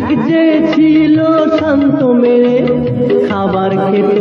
এক যে ছিল শান্ত মেয়ে খাবার খেত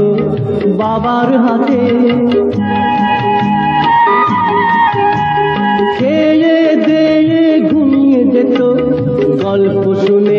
বাবার হাতে। খেয়ে দেয়ে ঘুমিয়ে যেত, গল্প শুনে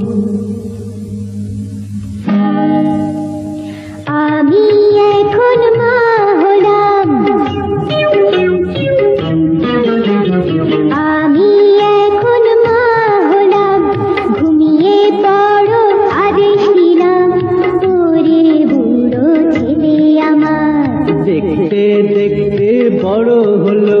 দেখতে দেখতে বড় হলো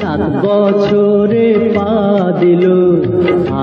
সাত বছরে পা দিল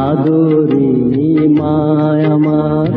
আদরি মা আমার।